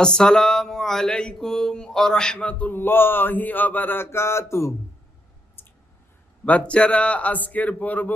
আসসালামু আলাইকুম আরহামতুল্লাহি আবারাকাতু বাচ্চারা, আজকের পর্ব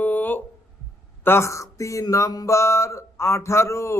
তাখতি নাম্বার আঠারো।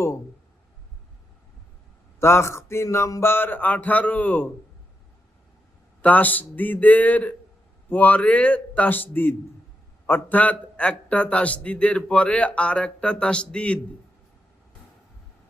তাখতি নাম্বার আঠারো। তাসদিদের পরে তাসদিদ। অর্থাৎ একটা তাসদিদের পরে আর একটা তাসদিদ।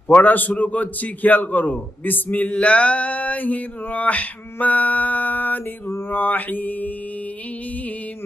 পড়া শুরু করছি, খেয়াল করো। বিসমিল্লাহির রহমানির রহিম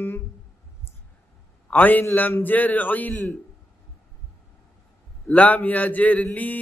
আইন লাম জের ইল, লাম ইয়াজের লি,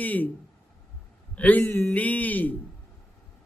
ইল্লি,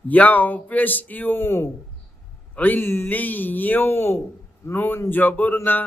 ইয়াও পেশ ইউ, ইল্লি ইউ, নুন জবর না,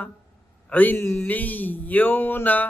ইল্লি ইউ না।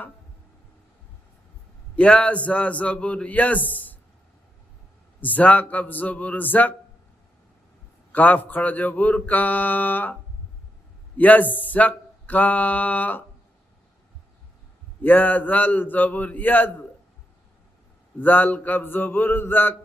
ইয়া জা জবর ইয়াস জা কব জবর জক কাফ খড়া জবর কা ইয়াজ্জাক কা ইয়া জাল জবর ইয়াদ জাল কব জবর জক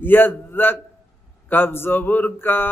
ইয়াজ্জাক কব জবর কা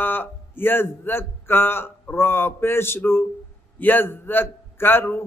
ইয়াজ্জাক্কা র পেশরু ইয়াজ্জাক্কারু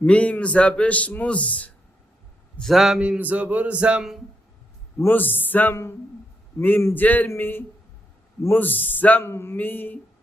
মিম জাবেশ মুজ জা মিম জবর জাম মুজাম মিম জেরমি মুজাম্মি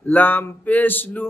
লাম পেশলু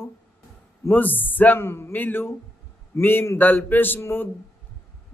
মুজাম্মিলু মিম দাল পেশ মুদ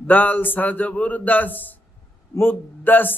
দাল সা জবর দাস মুদাস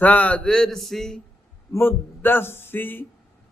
সাদের সি মুদাসি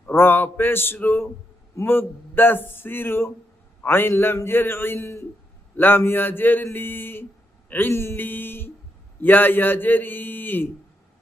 র পেশরু মুদাসিরু আইন লাম জের ইল লাম ইয়াজের লি ইল্লি ইয়া ইয়াজের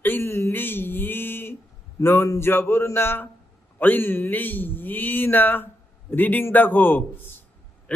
ইল্লি নুন জবর না ইল্লিয়িনা রিডিং দেখো।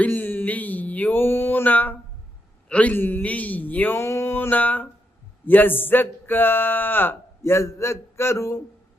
ইল্লিয়ুনা ইল্লিয়ুনা ইয়াজ্জাক্কা ইয়াজ্জাক্কারু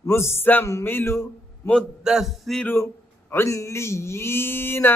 মুসাম্মিলু মুদাসসিরু ইল্লিয়িনা